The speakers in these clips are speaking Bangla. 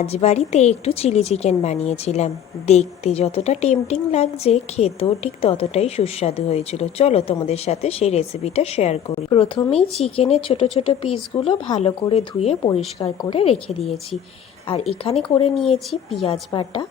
আজ বাড়িতে একটু চিলি চিকেন বানিয়েছিলাম। দেখতে যতটা টেম্পটিং লাগছে, খেতেও ঠিক ততটাই সুস্বাদু হয়েছিল। চলো তোমাদের সাথে সেই রেসিপিটা শেয়ার করি। প্রথমেই চিকেনের ছোট ছোট পিসগুলো ভালো করে ধুয়ে পরিষ্কার করে রেখে দিয়েছি। আর এখানে করে নিয়েছি পেঁয়াজ বাটা,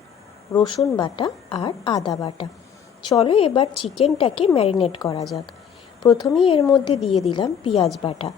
রসুন বাটা আর আদা বাটা। চলো এবার চিকেনটাকে ম্যারিনেট করা যাক। প্রথমেই এর মধ্যে দিয়ে দিলাম পেঁয়াজ বাটা।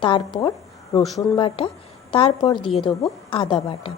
তারপর রসুন বাটা তারপর দিয়ে দেবো আদা বাটা।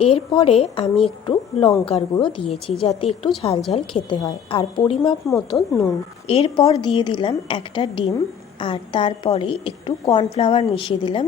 এরপরে আমি একটু লঙ্কার গুঁড়ো দিয়েছি যাতে একটু ঝাল ঝাল খেতে হয় আর পরিমাপ মতো নুন। এরপর দিয়ে দিলাম একটা ডিম আর তারপরে একটু কর্নফ্লাওয়ার মিশিয়ে দিলাম,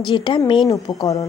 যেটা মেন উপকরণ।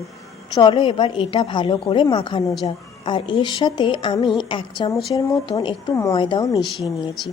চলো এবার এটা ভালো করে মাখানো যাক। আর এর সাথে আমি এক চামচের মতন একটু ময়দাও মিশিয়ে নিয়েছি।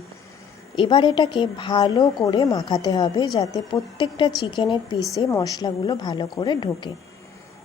এবার এটাকে ভালো করে মাখাতে হবে যাতে প্রত্যেকটা চিকেনের পিসে মশলাগুলো ভালো করে ঢোকে।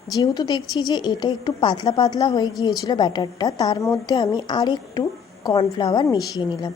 যেহেতু দেখছি যে এটা একটু পাতলা পাতলা হয়ে গিয়েছিল ব্যাটারটা, তার মধ্যে আমি আর একটু কর্নফ্লাওয়ার মিশিয়ে নিলাম।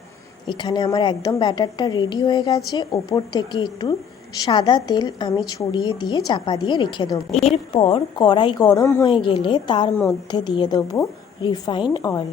এখানে আমার একদম ব্যাটারটা রেডি হয়ে গেছে। ওপর থেকে একটু সাদা তেল আমি ছড়িয়ে দিয়ে চাপা দিয়ে রেখে দেবো। এরপর কড়াই গরম হয়ে গেলে তার মধ্যে দিয়ে দেবো রিফাইন অয়েল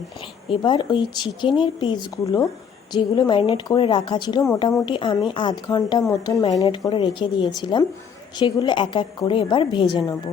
এবার ওই চিকেনের পিসগুলো যেগুলো ম্যারিনেট করে রাখা ছিল, মোটামুটি আমি আধ ঘণ্টা মতন ম্যারিনেট করে রেখে দিয়েছিলাম। সেগুলো এক এক করে এবার ভেজে নেব।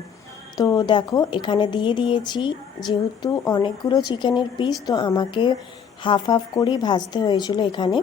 তো দেখো, এখানে দিয়ে দিয়েছি যেহেতু অনেকগুলো চিকেনের পিস তো আমাকে হাফ হাফ করেই ভাজতে হয়েছিল এখানে।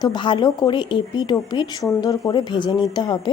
তো ভালো করে এপিট ওপিট সুন্দর করে ভেজে নিতে হবে।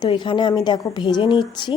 তো এখানে আমি দেখো ভেজে নিচ্ছি।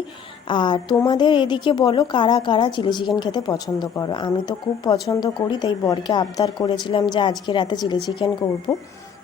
আর তোমাদের এদিকে বলো, কারা কারা চিলি চিকেন খেতে পছন্দ করো? আমি তো খুব পছন্দ করি, তাই বরকে আবদার করেছিলাম যে আজকে রাতে চিলি চিকেন করব।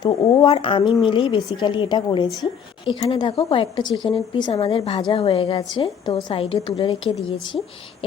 তো ও আর আমি মিলেই বেসিক্যালি এটা করেছি। এখানে দেখো কয়েকটা চিকেনের পিস আমাদের ভাজা হয়ে গেছে, তো সাইডে তুলে রেখে দিয়েছি।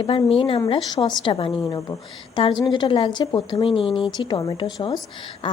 এবার মেন আমরা সসটা বানিয়ে নেব। তার জন্য যেটা লাগছে প্রথমেই নিয়ে নিয়েছি টমেটো সস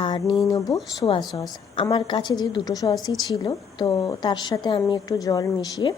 আর নিয়ে নেব সোয়া সস আমার কাছে যে দুটো সসই ছিল, তো তার সাথে আমি একটু জল মিশিয়ে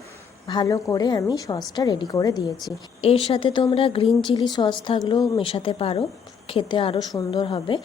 ভালো করে আমি সসটা রেডি করে দিয়েছি। এর সাথে তোমরা গ্রিন চিলি সস থাকলেও মেশাতে পারো, খেতে আরও সুন্দর হবে।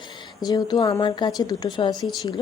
যেহেতু আমার কাছে দুটো সসই ছিল,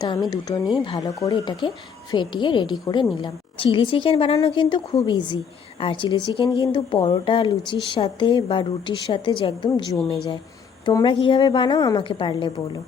তা আমি দুটো নিয়ে ভালো করে এটাকে ফেটিয়ে রেডি করে নিলাম। চিলি চিকেন বানানো কিন্তু খুব ইজি আর চিলি চিকেন কিন্তু পরোটা, লুচির সাথে বা রুটির সাথে যে একদম জমে যায়। তোমরা কীভাবে বানাও আমাকে পারলে বলো।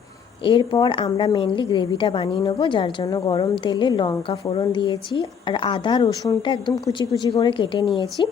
এরপর আমরা মেনলি গ্রেভিটা বানিয়ে নেব, যার জন্য গরম তেলে লঙ্কা ফোড়ন দিয়েছি আর আদা, রসুনটা একদম কুচি কুচি করে কেটে নিয়েছি।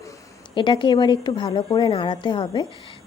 এটাকে এবার একটু ভালো করে নাড়াতে হবে।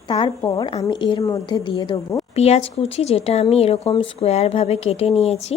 তারপর আমি এর মধ্যে দিয়ে দেবো পেঁয়াজ কুচি, যেটা আমি এরকম স্কোয়ারভাবে কেটে নিয়েছি।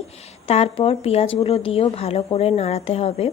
তারপর পেঁয়াজগুলো দিয়েও ভালো করে নাড়াতে হবে।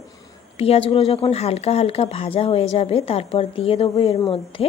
পেঁয়াজগুলো যখন হালকা হালকা ভাজা হয়ে যাবে, তারপর দিয়ে দেবো এর মধ্যে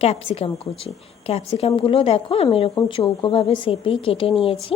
ক্যাপসিকাম কুচি। ক্যাপসিকামগুলো দেখো, আমি এরকম চৌকোভাবে শেপেই কেটে নিয়েছি।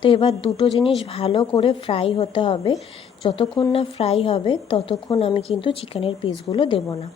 তো এবার দুটো জিনিস ভালো করে ফ্রাই হতে হবে। যতক্ষণ না ফ্রাই হবে, ততক্ষণ আমি কিন্তু চিকেনের পিসগুলো দেবো না।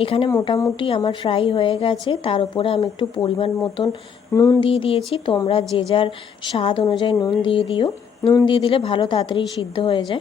এখানে মোটামুটি আমার ফ্রাই হয়ে গেছে। তার উপরে আমি একটু পরিমাণ মতন নুন দিয়ে দিয়েছি। তোমরা যে যার স্বাদ অনুযায়ী নুন দিয়ে দিও। নুন দিয়ে দিলে ভালো তাড়াতাড়ি সিদ্ধ হয়ে যায়।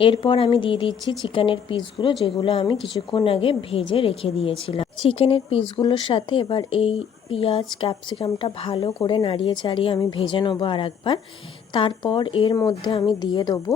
এরপর আমি দিয়ে দিচ্ছি চিকেনের পিসগুলো, যেগুলো আমি কিছুক্ষণ আগে ভেজে রেখে দিয়েছিলাম। চিকেনের পিসগুলোর সাথে এবার এই পেঁয়াজ, ক্যাপসিকামটা ভালো করে নাড়িয়ে চাড়িয়ে আমি ভেজে নেব আর একবার তারপর এর মধ্যে আমি দিয়ে দেবো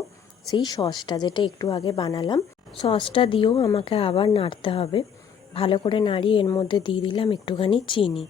সেই সসটা, যেটা একটু আগে বানালাম। সসটা দিয়েও আমাকে আবার নাড়তে হবে। ভালো করে নাড়িয়ে এর মধ্যে দিয়ে দিলাম একটুখানি চিনি।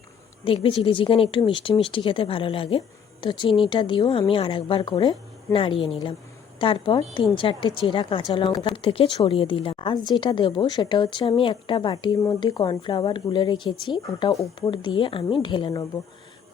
দেখবে চিলি চিকেন একটু মিষ্টি মিষ্টি খেতে ভালো লাগে। তো চিনিটা দিয়েও আমি আর একবার করে নাড়িয়ে নিলাম। তারপর তিন চারটে চেরা কাঁচা লঙ্কা থেকে ছড়িয়ে দিলাম। আজ যেটা দেবো সেটা হচ্ছে আমি একটা বাটির মধ্যে কর্নফ্লাওয়ার গুলে রেখেছি, ওটা ওপর দিয়ে আমি ঢেলে নেব।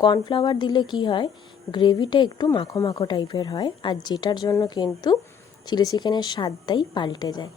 কর্নফ্লাওয়ার দিলে কি হয়, গ্রেভিটা একটু মাখো মাখো টাইপের হয় আর যেটার জন্য কিন্তু চিলি চিকেনের স্বাদটাই পাল্টে যায়।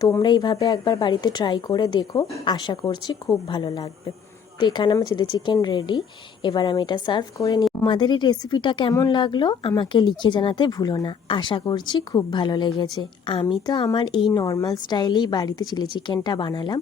তোমরা এইভাবে একবার বাড়িতে ট্রাই করে দেখো, আশা করছি খুব ভালো লাগবে। তো এখানে আমার চিলি চিকেন রেডি এবার আমি এটা সার্ভ করে নিই আমাদের এই রেসিপিটা কেমন লাগল? আমাকে লিখে জানাতে ভুলো না। আশা করছি খুব ভালো লেগেছে। আমি তো আমার এই নর্মাল স্টাইলেই বাড়িতে চিলি চিকেনটা বানালাম।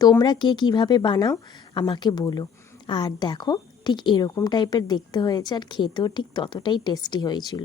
তোমরা কে কীভাবে বানাও, আমাকে বলো। আর দেখো, ঠিক এরকম টাইপের দেখতে হয়েছে, আর খেতেও ঠিক ততটাই টেস্টি হয়েছিল।